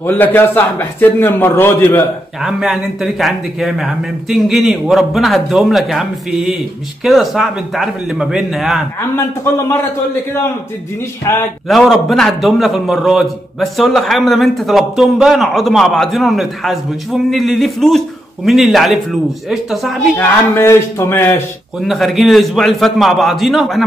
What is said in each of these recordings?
بقول لك يا صاحبي احسبني المرة دي بقى. يا عم يعني انت ليك عندي كام يا عم؟ 200 جنيه وربنا هديهم لك يا عم في إيه؟ مش كده يا صاحبي؟ انت عارف اللي ما بيننا يعني. يا عم انت كل مرة تقول لي كده وما بتدينيش حاجة. لا وربنا هديهم لك المرة دي. بس أقول لك حاجة ما دام انت طلبتهم بقى نقعدوا مع بعضينا ونتحاسبوا. نشوفوا مين اللي ليه فلوس ومين اللي عليه فلوس. قشطة يا صاحبي؟ يا عم قشطة ماشي. كنا خارجين الأسبوع اللي فات مع بعضينا وإحنا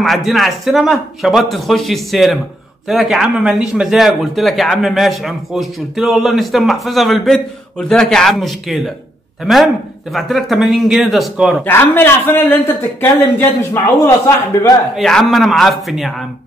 معديين على السينما شبطت تخش السينما. قلت لك يا عم ماليش مزاج. قلت لك يا عم ماشي هنخش قلت له والله نسيت المحفظة في البيت. قلت لك يا عم مشكلة. تمام؟ دفعت لك 80 جنيه تذكره يا عم العفانه اللي انت بتتكلم ديت مش معقولة يا صاحبي بقى. يا عم أنا معفن يا عم.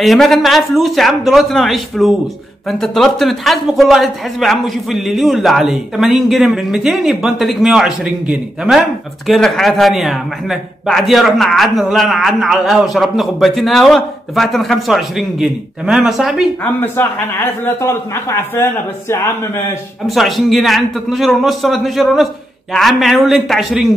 يا ما كان معايا فلوس يا عم دلوقتي أنا معيش فلوس. فأنت طلبت نتحاسب كل واحد يتحاسب يا عم وشوف اللي ليه واللي عليه. 80 جنيه من 200 يبقى أنت ليك 120 جنيه. تمام؟ أفتكر لك حاجة ثانية يا عم. إحنا بعديها رحنا قعدنا طلعنا قعدنا على القهوة شربنا كوبايتين قهوة دفعت أنا 25 جنيه. تمام يا صاحبي؟ يا عم صح أنا عارف إن هي طلبت معاك عفانه بس يا عم ماشي. 25 جنيه يعني أنت 12 ونص أنا 12 ونص؟ يا عم يعني قول لي أنت 20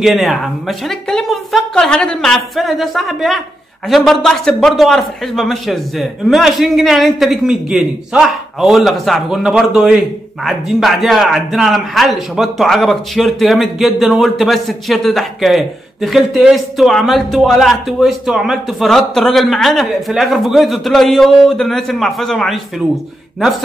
جنيه يا عم. مش هنتكلم ونفكر الحاجات المعفنة يا صاحبي يعني عشان برضه أحسب برضه وأعرف الحسبة ماشية إزاي. ال 120 جنيه يعني أنت ليك 100 جنيه صح؟ أقول لك يا صاحبي كنا برضه إيه معديين بعديها عدينا على محل شبطته عجبك تيشيرت جامد جدا وقلت بس التيشيرت ده حكايه دخلت قست وعملت وقلعت وقست وعملت فرهدت الراجل معانا. في الآخر فوجئت قلت له يو ده أنا ناسي المحفظة ومعيش فلوس. نفس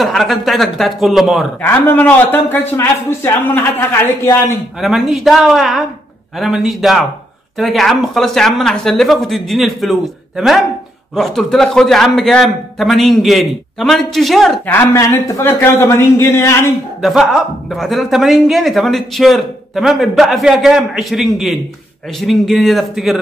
الحركات بتاعتك بتاعت كل مرة. يا عم ما أنا وقتها ما كانش معايا فلوس يا عم أنا هضحك عليك يعني. أنا ماليش دعوة يا عم. أنا ماليش دعوة. قلت لك يا عم خلاص يا عم أنا هسلفك وتديني الفلوس. تمام؟ رحت قلت لك خد يا عم كام؟ 80 جنيه. تمن التيشيرت. يا عم يعني أنت فاكر كانوا 80 جنيه يعني؟ دفع دفعت لك 80 جنيه تمن التيشيرت تمام؟ اتبقى فيها كام؟ 20 جنيه. 20 جنيه دي تفتكر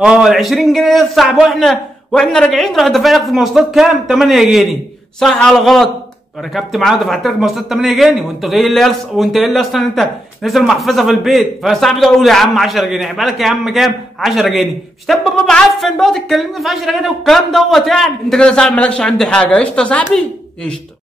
آه ال 20 جنيه دي صعب. وإحنا وإحنا راجعين راح دافع لك في المواصلات كام؟ 8 جنيه. صح ولا غلط؟ ركبت معاه ودفعت لك مواصلات 8 جنيه. وأنت اللي يلص... وأنت إيه اللي أصلا أنت نازل محفظة في البيت. فصاحبي ده أقول يا عم 10 جنيه. هيبقى لك يا عم كام؟ 10 جنيه. مش تبقى بابا معفن بقى تتكلمني في 10 جنيه والكلام دوت يعني. أنت كده صاحبي مالكش عندي حاجة. قشطة صاحبي. قشطة.